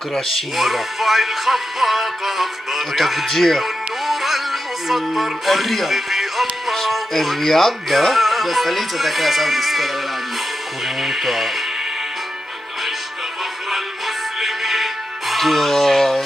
красиво. Это где? Риад. Риад, э, да? Да, столица такая саудовская Аравии. Круто. Да.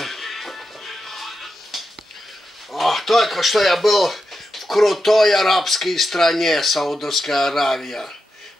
Ах, только что я был в крутой арабской стране Саудовская Аравия.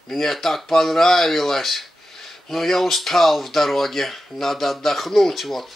Мне так понравилось. Но я устал в дороге. Надо отдохнуть. Вот.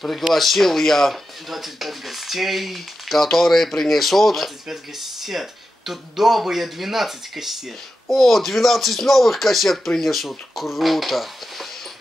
Пригласил я, 25 гостей, которые принесут... 25 кассет. Тут новые 12 кассет. О, 12 новых кассет принесут. Круто.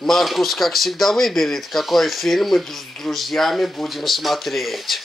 Маркус, как всегда, выберет, какой фильм мы с друзьями будем смотреть.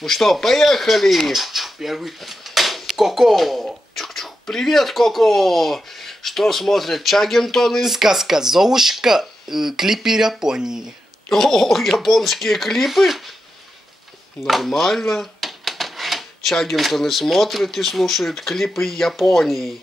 Ну что, поехали! Первый. Коко. Привет, Коко! Что смотрят Чаггинтоны? Сказка Золушка. э, Клипы Японии. О, японские клипы? Нормально. Чаггинтоны смотрят и слушают клипы Японии.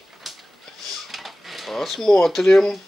Посмотрим.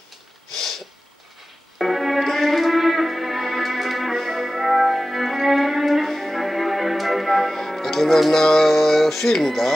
Это, наверное, фильм, да?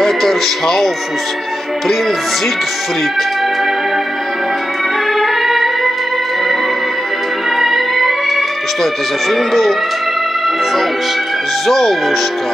Петер Шауфус, принц Зигфрид. И что это за фильм был? Золушка. Золушка.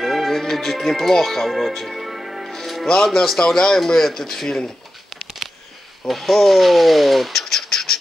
Ну, выглядит неплохо вроде. Ладно, оставляем мы этот фильм. Ого!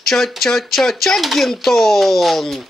Ча-ча-ча, Чаггинтон! Чаггинтон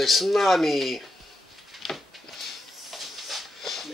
и с нами.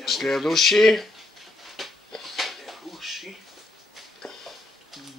Следующий.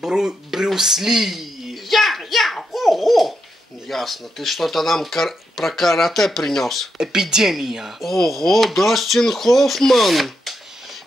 Бру... Брюс Ли. Я, я, о, о. Ясно. Ты что-то нам кар- про карате принес. Эпидемия. Ого, Дастин Хоффман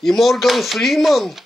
и Морган Фриман.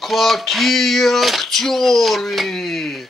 Какие актеры!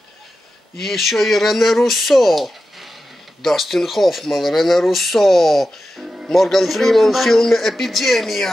Еще и Рене Руссо. Дастин Хоффман, Рене Руссо. Морган Фриман в фильме «Эпидемия».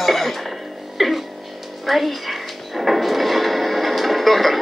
Борис, Доктор,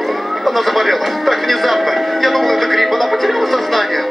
она заболела. Так внезапно. Я думал, это грипп. Она потеряла сознание.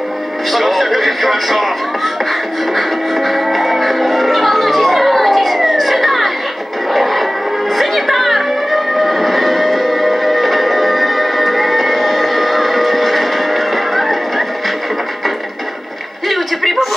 Все Она вся будет хорошо.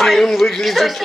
Фильм выглядит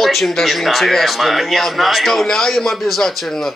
очень даже Не интересно. Эмма, Ну ладно, знаю. оставляем обязательно.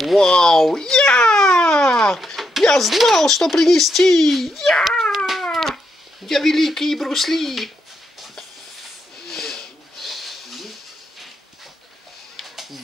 Вау, я! Я знал, что принести! Я! Я великий Брусли!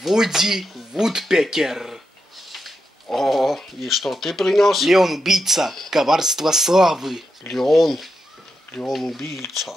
Вуди Вудпекер. О, и что ты принес? Леон Убийца. Коварство славы. Леон. Леон убийца.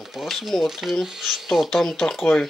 Ну, посмотрим, что там такое.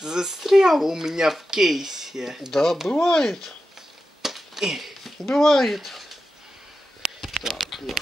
Застрял у меня в кейсе. Да, бывает. Эх, Бывает. Так, ну.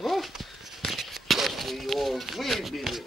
О, Сейчас мы его выбили.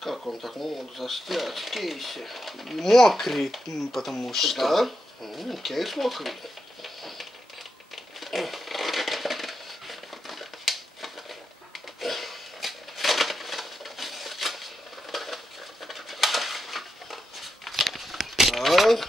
Как он так мог застрять в кейсе? Мокрый, потому что. Да? М, Кейс мокрый. Так.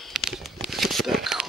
Так.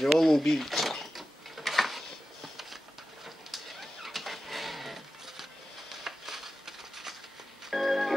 И он убийца.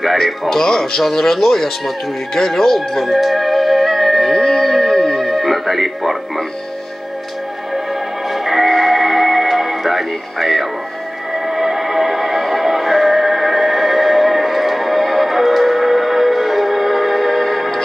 Гарри Да, Олдман, Жан Рено, я смотрю, и Гэри Олдман. М, Натали Портман, Дани Аэлло,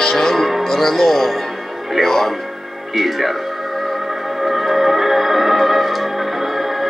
Жан Рено. Леон Киллер,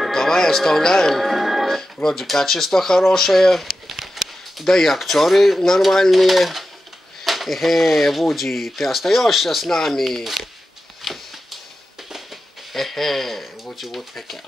Ну, Давай оставляем. Вроде качество хорошее. Да и актеры нормальные. Эхе, Вуди, ты остаешься с нами. Эхе, Вуди Вудпекер.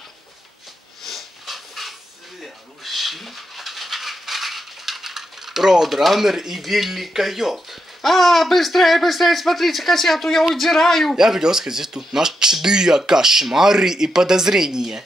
Роудраннер и Вилли Койот. А, быстрее, быстрее, смотрите кассету, я удираю. Я привез газету «Ночные кошмары и подозрения».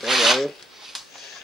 Давай.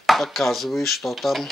Показывай, что там.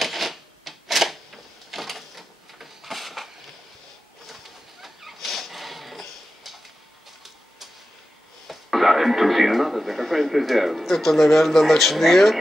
За энтузиазм. Какой энтузиазм? Это, наверное, ночные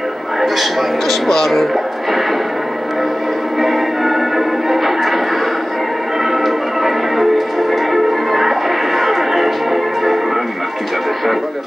кошмары.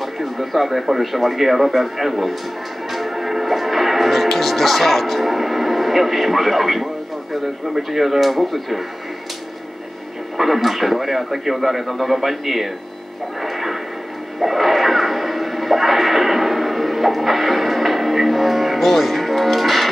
Маркиза де Сада и поле шевалье Роберт Энвелл. Маркиз де Сад. Быть. Должно быть ее в уксусе. Говорят, такие удары намного больнее. Ой.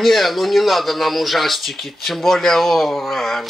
Не, ну не надо нам ужастики. Тем более, о, а,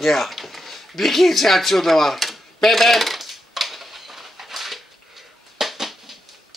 не. Бегите отсюда. Бе-бе.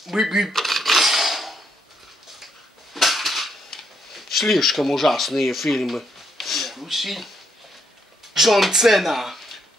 Бы-бы. Слишком ужасные фильмы. Джон Цена.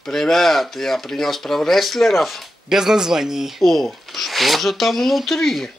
Привет, я принес про рестлеров. Без названий. О, что же там внутри?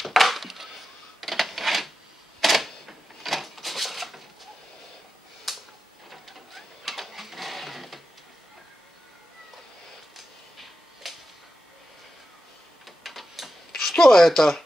Что это?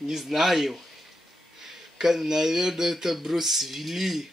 Не знаю. Наверное, это Брус Вилли.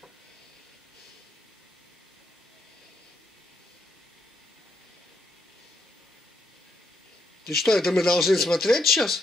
И что, это мы должны смотреть сейчас?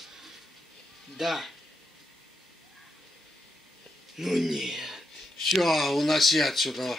Да. Ну нет. Все, уноси отсюда.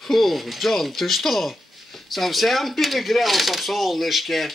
Фу, Джон, ты что? Совсем перегрелся в солнышке?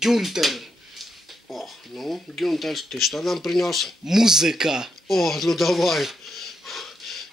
Гюнтер. О, ну, Гюнтер, ты что нам принес? Музыка. О, ну давай.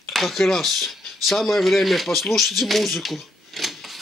Как раз самое время послушать музыку.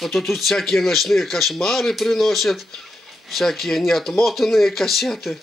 А то тут всякие ночные кошмары приносят, всякие неотмотанные кассеты.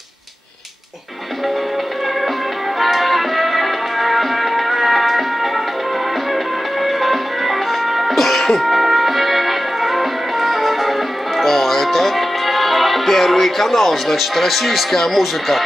О, это первый канал, значит, российская музыка.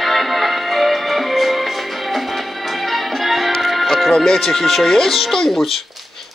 Кроме этих еще есть что-нибудь?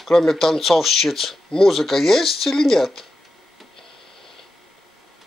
Кроме танцовщиц, музыка есть или нет?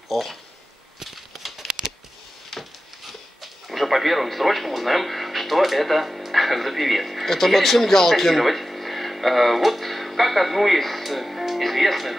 О, Уже по первым строчкам узнаем, что это за певец. Это Я Максим Галкин. э, вот как одну из э, известных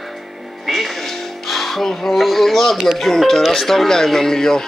песен ладно, Гюнтер, оставляй нам ее.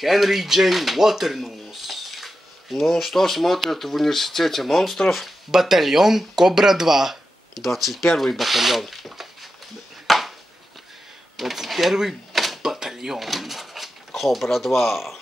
Хенри Джей Уотернус. Ну, что смотрят в университете монстров? Батальон Кобра 2. 21 батальон. 21 батальон. Кобра 2.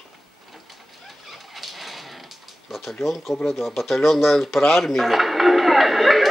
Батальон Кобра 2. Батальон, наверное, про армию.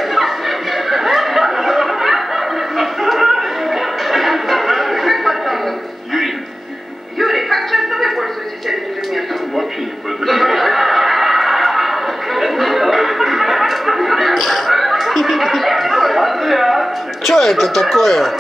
Это такое?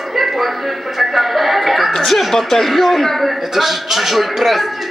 Где батальон? Это же чужой праздник.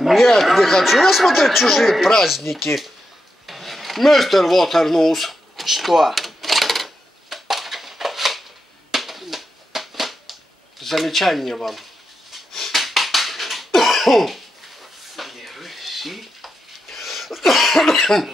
Нет, не хочу я смотреть чужие праздники. Мистер Уотернус. Что? Замечание вам.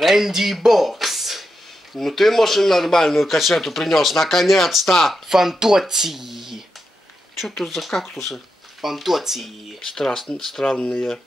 Рэнди Бокс. Ну ты, может, нормальную кассету принес, наконец-то. Фантоции. Что тут за кактусы? Фантоции. Страс- странные.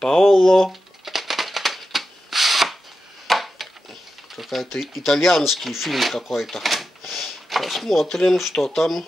Паоло. Какой-то итальянский фильм какой-то. Посмотрим, что там.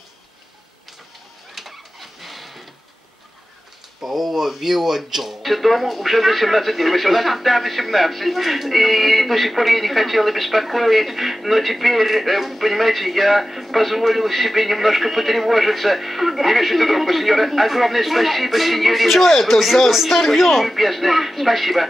Паоло Виладжо. Дому уже 18 дней. 18? Да, 18. И до сих пор я не хотела беспокоить, но теперь, понимаете, я позволил себе немножко потревожиться. Не вешайте трубку, сеньора. Огромное спасибо, сеньорина. Что это за старье? Спасибо.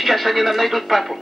Сейчас они нам найдут папу.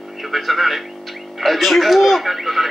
Чего?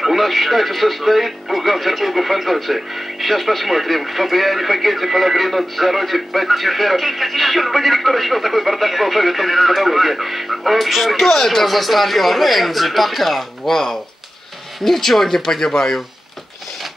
У нас в штате состоит бухгалтер Уго Фандоци. Сейчас посмотрим. Фабриани, Фагетти, Палабрино, Зароти, Баттиферо. Черт подери, кто развел такой бардак в алфавитном каталоге. Что это за старье? Рэнди, пока. Вау. Ничего не понимаю.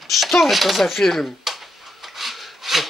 Что это за фильм?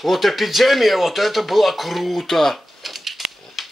Вот эпидемия, вот это было круто.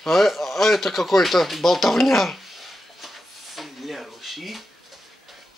А, а это какой-то болтовня. Для Руси.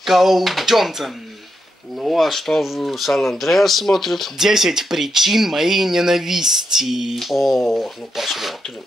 Каул Джонсон. Ну, а что в Сан-Андреас смотрит? 10 причин моей ненависти. О, ну посмотрим.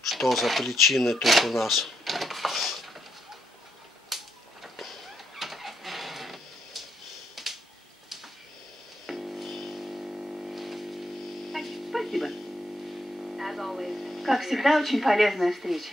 Что за причины тут у нас? Спасибо. Как всегда, очень полезная встреча.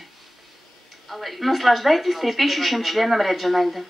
Наслаждайтесь трепещущим членом Реджинальда.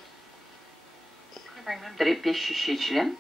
Трепещущий член?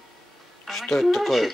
Что это такое?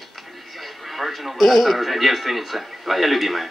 Осторожно, девственница. Твоя любимая.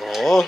О.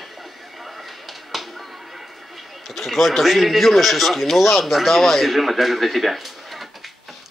Это какой-то фильм юношеский. Ну ладно, давай. Недостижимо даже для тебя.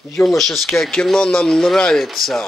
Юношеское кино нам нравится.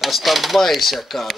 Оставайся, Карл.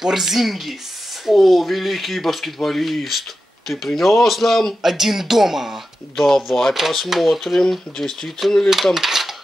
Порзингис. О, великий баскетболист. Ты принес нам? Один дома. Давай посмотрим, действительно ли там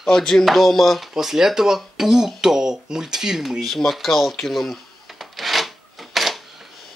один дома После этого Плуто. Мультфильмы. с Макалкиным.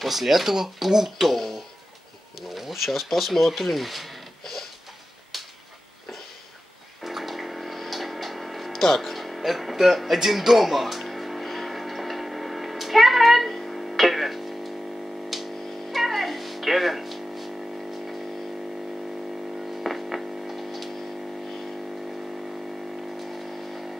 После этого Плуто. Ну, сейчас посмотрим. Так, Это один дома.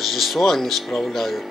Рождество они справляют.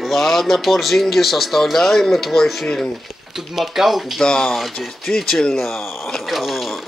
Ладно, Порзинги, составляем мы твой фильм. Тут Макалки. Да, действительно. А.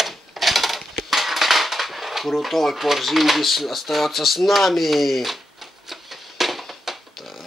Крутой Порзингис остается с нами.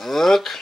Так.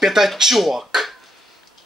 Пятачок.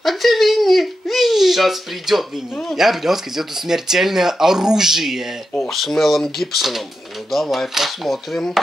А где Винни? Винни. Сейчас придет Винни. Я принес газету «Смертельное оружие». О, с Мелом Гибсоном. Ну, давай посмотрим.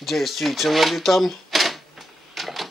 Действительно ли там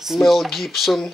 Мел Гибсон?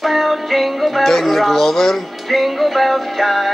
Дэнни Гловер.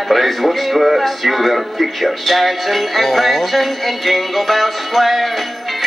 Производство Silver Pictures.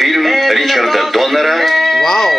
Фильм Ричарда Доннера Вау,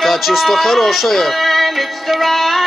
качество хорошее.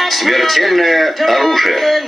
«Смертельное оружие».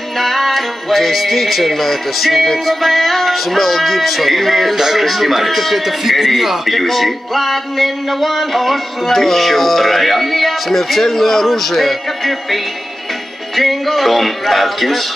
Действительно, это Сильвет- с Мел Гибсон. фильме также снимались Гэри Митчелл Да. Райан, Смертельное оружие. Том Аткинс,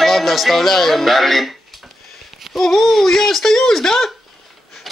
Ладно, оставляем. Дарли Угу, я остаюсь, да?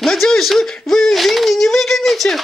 Надеюсь, вы, вы Винни не выгоните?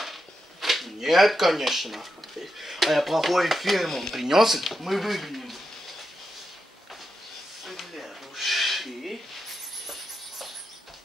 Нет, конечно. А я плохой фильм он принес, и мы выглянем. Для души.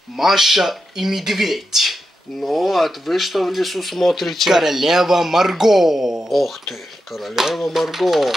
Маша и медведь. Ну, а вы что в лесу смотрите? Королева Марго. Ох ты, королева Марго.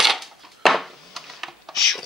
Щу.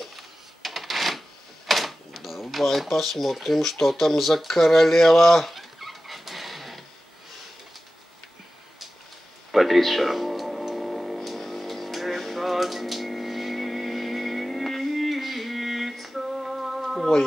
Давай посмотрим, что там за королева. Патрис Шаров. Ой.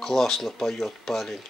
Классно поет парень.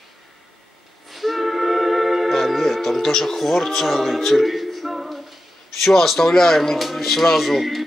А Нет, там даже хор целый. Все, оставляем сразу.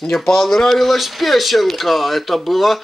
Мне понравилась песенка. Это было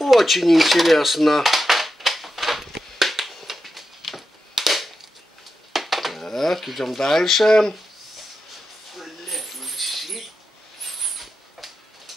очень интересно. Так, идем дальше.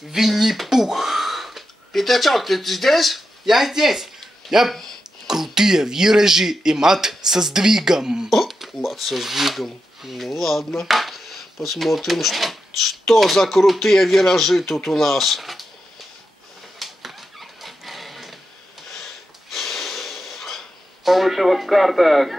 Винни-Пух. Пятачок, ты здесь? Я здесь. Я крутые виражи и мат со сдвигом. О, мат со сдвигом. Ну ладно. Посмотрим, что, что за крутые виражи тут у нас. Лучшего карта.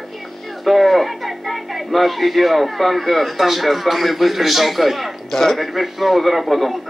Кто наш идеал? Санка, Санка, самый быстрый толкач. Да. Так, а теперь снова за работу.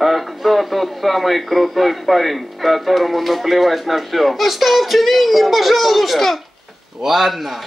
А кто тот самый крутой парень, которому наплевать на все? Оставьте Винни, пожалуйста. Ладно.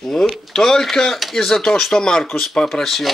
Ну, только из-за того, что Маркус попросил.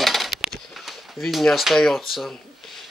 Винни остается.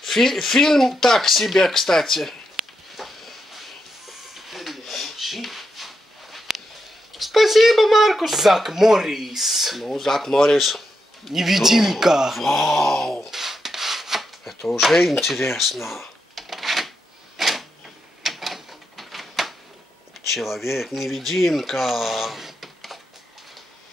Фи- фильм так себе, кстати. Спасибо, Маркус. Зак Моррис. Ну, Зак Моррис. Невидимка. Вау! Это уже интересно. Человек-невидимка.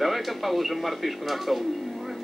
Давай-ка положим мартышку на стол.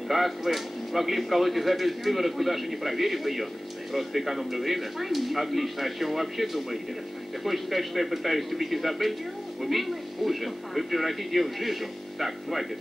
Как вы могли вколоть Изабель сыворотку, даже не проверив ее? Просто экономлю время. Отлично. О чем вы вообще думаете? Ты хочешь сказать, что я пытаюсь убить Изабель? Убить? Хуже. Вы превратите ее в жижу. Так, хватит.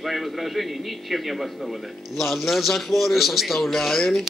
Твои возражения ничем не обоснованы. Ладно, Зак Моррис оставляем.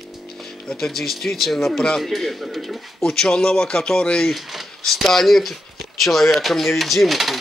Это действительно про ученого, который станет человеком-невидимкой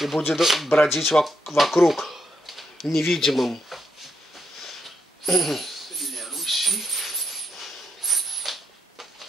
и будет бродить вок- вокруг невидимым.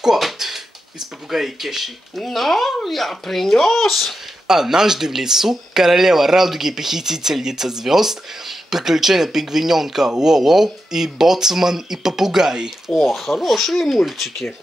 Кот из попугаи Кеши. Ну, я принес. Однажды в лесу королева радуги похитительница звезд, приключения пингвиненка Лоло и боцман и попугай. О, хорошие мультики.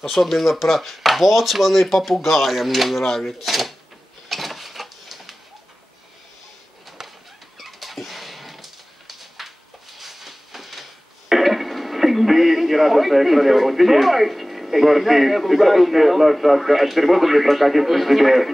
Особенно про боцмана и попугая мне нравится. Ты нерадостная королева. Вот видишь, гордый, безумный лошадка, а теперь можно мне прокатиться на тебе?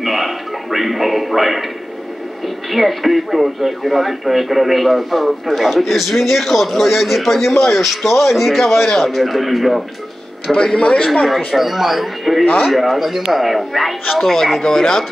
Ты тоже нерадостная королева. А Извини, кот, но я не понимаю, что они говорят. Ты понимаешь, Маркус? Понимаю. А? Понимаю. Что они говорят?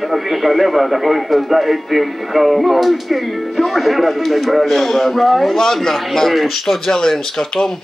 Королева находится за этим холмом. Нерадостная королева. Ну ладно, Маркус, что делаем с котом?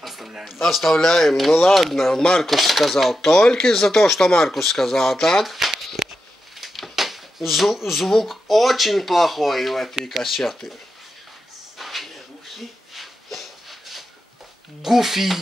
Оставляем. Оставляем. Ну ладно, Маркус сказал. Только из-за того, что Маркус сказал. А так? Зу- звук очень плохой у этой кассеты. Гуфи.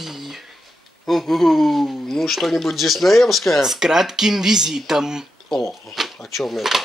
Ну, что-нибудь диснеевское? с кратким визитом. О, о чем это?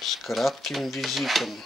С кратким визитом.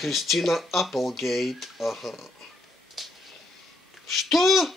Кристина Апплгейт. Ага. Что?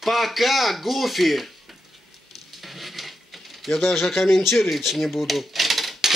Пока, Гуфи. Я даже комментировать не буду.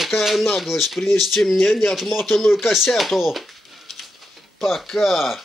Какая наглость принести мне неотмотанную кассету. Пока.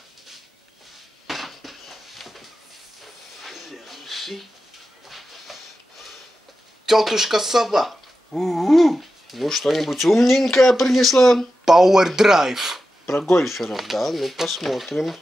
Тетушка сова. У-у. Ну, что-нибудь умненькое принесла. Power Drive. Про гольферов, да? Ну, посмотрим.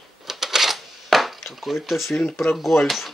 Какой-то фильм про гольф.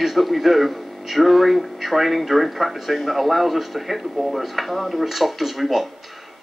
changes that we do during training, during practicing, that allows us to hit the ball as hard or as soft as we want.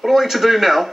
What I want you to do now,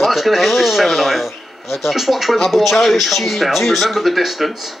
Mark's going to hit this seven iron. а, это Just watch where the ball actually comes обучающий down. диск. Remember the distance.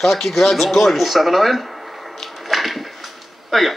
Как играть в Normal little гольф. seven iron. There you go.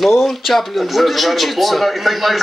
Ну, Чаплин, Deserves будешь a round of applause, учиться? don't you think, ladies?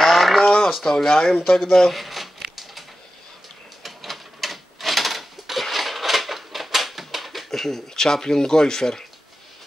Ладно, оставляем тогда. Чаплин Гольфер.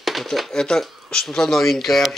Это, это что-то новенькое.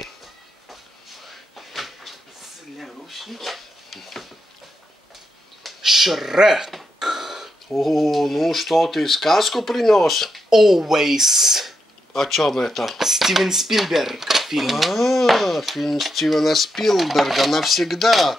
Шрек. О, ну что ты, сказку принес? Always. О чем это? Стивен Спилберг фильм. А, фильм Стивена Спилберга навсегда.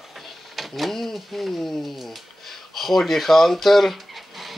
Холли Хантер,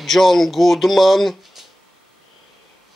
Джон Гудман.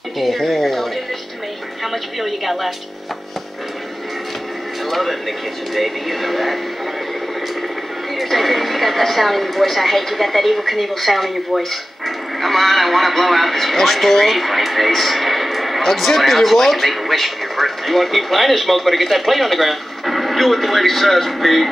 Don't Ого. do this to me. How much fuel you got left? I love it in the kitchen, baby. You know that. Peters, I think you got that sound in your voice. I hate you got that evil Knievel sound in your voice. Come on, I want to blow out this А one что? tree, funny face. А где Blow it out so I перевод? can make a wish for your birthday. You want to keep playing this smoke, better get that plate on the ground. Do what the lady says, Pete.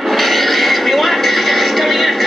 You want? Tell me that.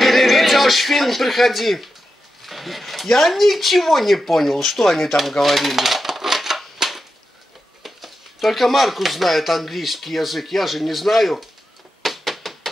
Переведешь фильм, приходи. Я ничего не понял, что они там говорили. Только Маркус знает английский язык, я же не знаю.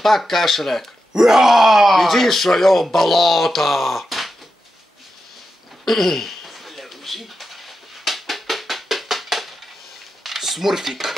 Пока, Шрек. Иди в свое болото. Смурфик.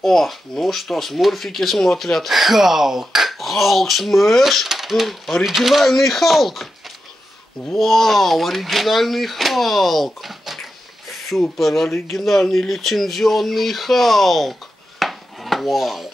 О, ну что, смурфики смотрят. Халк. Hulk Smash? Оригинальный Халк. Вау, оригинальный Халк. Супер, оригинальный лицензионный Халк. Вау.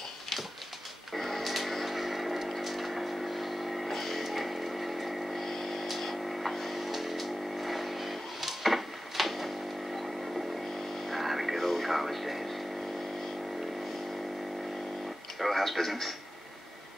Ah?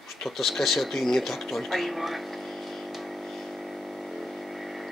Что-то с кассетой не так только.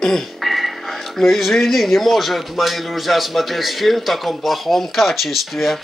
Ну извини, не может мои друзья смотреть фильм в таком плохом качестве.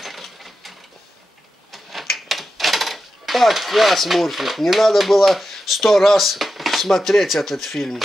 Так, раз, Мурфик, не надо было сто раз смотреть этот фильм.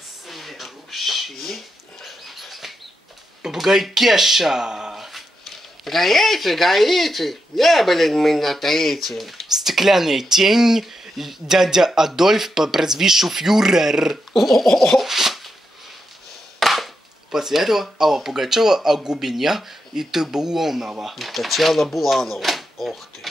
Следующий. Попугай Кеша. Гаити, Гаити, не были мы на Таити. Стеклянная тень. Дядя Адольф по прозвищу Фюрер. После этого Алла Пугачева, Агубиня и Табулонова. Татьяна Буланова. Ох ты.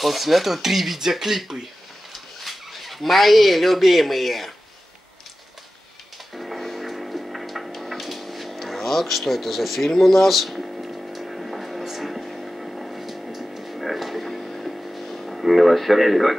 После этого три видеоклипы. Мои любимые. Так, что это за фильм у нас? Милосердие.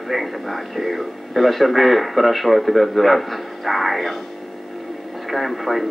Милосердие хорошо о тебе отзывается.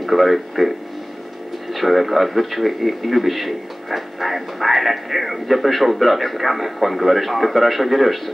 Говорит ты, человек отзывчивый и любящий. Я пришел драться. Он говорит, что ты хорошо дерешься.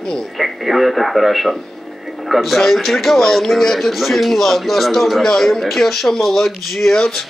И это хорошо. Когда Заинтриговал меня этот фильм. Ладно, оставляем. Кеша, молодец.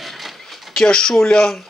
Кешуля,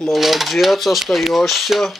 молодец, остаешься.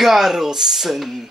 Карлсон.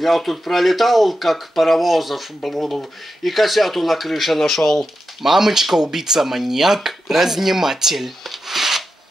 Я тут пролетал, как паровозов, и кассету на крыше нашел. Мамочка, убийца, маньяк, разниматель.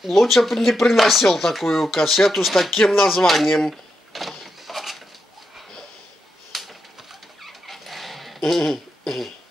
Лучше бы не приносил такую кассету с таким названием. Пятница,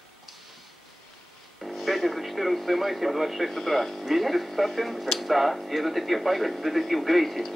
14 мая, 7.26 утра. Мистер Саттин? Да. Я детектив Пайкер, детектив Грейси.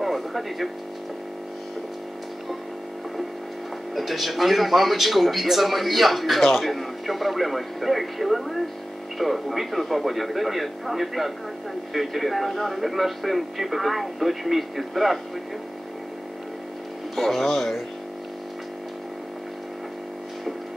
О, заходите. Это же фильм «Мамочка, убийца, маньяк». Да. В чем проблема, офицер? Что, убийца на свободе? Да нет, не так. Все интересно. Это наш сын Чип, это дочь Мисти. Здравствуйте. Боже.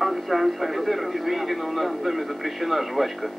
Ай. Офицер, извините, но у нас в доме запрещена жвачка.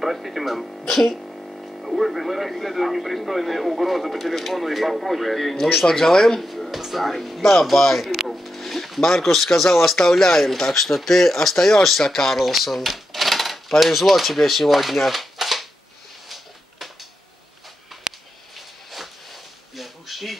Простите, мэм. Мы расследуем непристойные угрозы по телефону и по почте. Ну что, делаем? Давай. Маркус сказал, оставляем, так что ты остаешься, Карлсон. Повезло тебе сегодня. Следующий.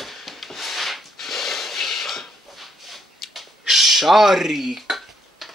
Шарик.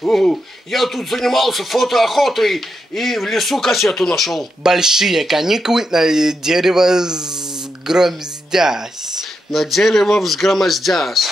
У, я тут занимался фотоохотой и в лесу кассету нашел. Большие каникулы на дерево с взгромздясь. На дерево взгромоздясь.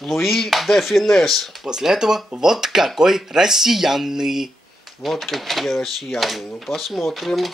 Луи де Финес. После этого вот какой россиянный. Вот какие россияне. Ну, посмотрим.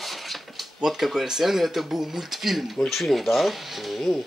Вот какой россиянный, это был мультфильм. Мультфильм, да? М,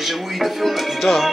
Де Фюнес. Да.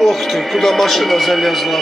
Ох ты, куда машина залезла?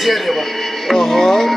Дерево. Ага.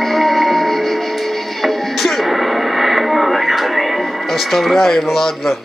Оставляем, ладно.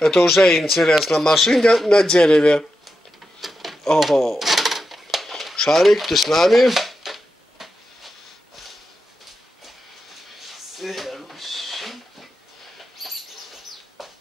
Это уже интересно. Машина на дереве. Ого. Шарик, ты с нами?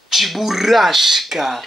Чебурашка.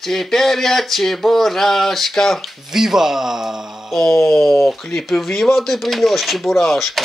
Теперь я Чебурашка. Вива. О, клипы Вива ты принес, Чебурашка.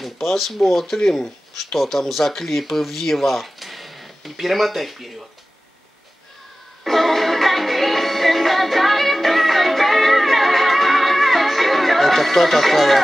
Ну, посмотрим, что там за клипы Вива. И перемотай вперед. Кто такая?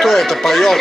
Кто это поет?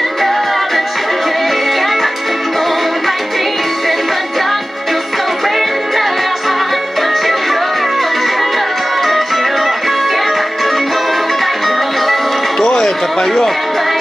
Кто это поет?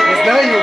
Не знаю.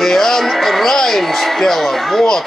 Лиан Райм спела. Вот.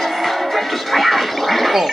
О.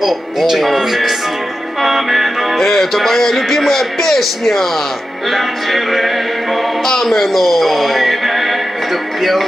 О, диджей. Квикс. Это моя любимая песня. Амено. Это пел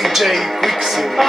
диджей Квиксилвер.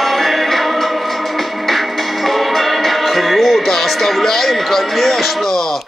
Круто, оставляем, конечно.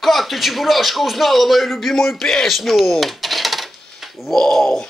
Как ты, Чебурашка, узнала мою любимую песню? Вау.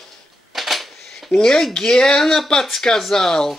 Мне Гена подсказал.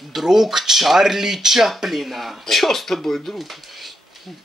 Друг Чарли Чаплина. Что с тобой, друг?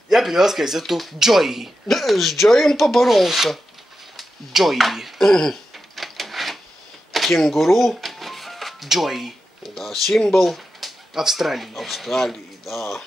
Я привез кассету Джои. Да, с Джоем поборолся. Джои. Кенгуру. Джои. Да, символ Австралии. Австралии, да.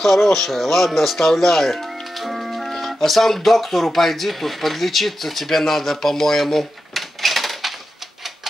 Хорошее. Ладно, оставляю. А сам к доктору пойди, тут подлечиться тебе надо, по-моему.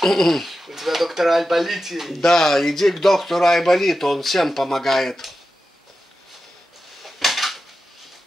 У тебя доктор Альбалити. Да, иди к доктору Айболиту, он всем помогает.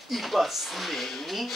И последний.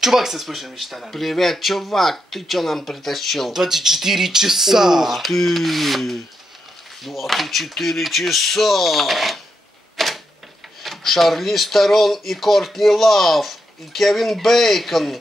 Чувак со спущенными штанами. Привет, чувак, ты что нам притащил? 24 часа. Ух ты! 24 часа! Шарли Стерон и Кортни Лав, и Кевин Бейкон.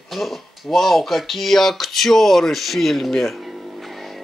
Вау, какие актеры в фильме!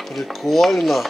Прикольно.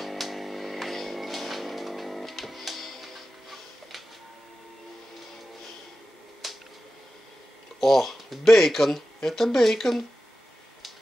О, Бейкон. Это Бейкон.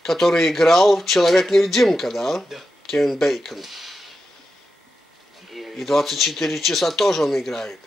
Который играл в Человек-невидимка, да? Да. Кевин Бейкон. И 24 часа тоже он играет.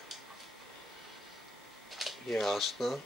Ясно.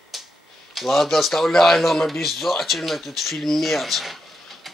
Ладно, оставляй нам обязательно этот фильмец.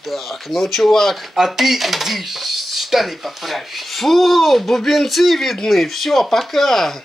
Так, ну, чувак. А ты иди штаны поправь. Фу, бубенцы видны. Все, пока.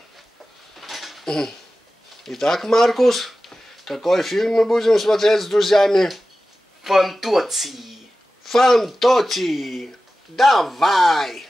Итак, Маркус, какой фильм мы будем смотреть с друзьями? Фантоции. Фантоти. Давай.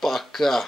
Пока.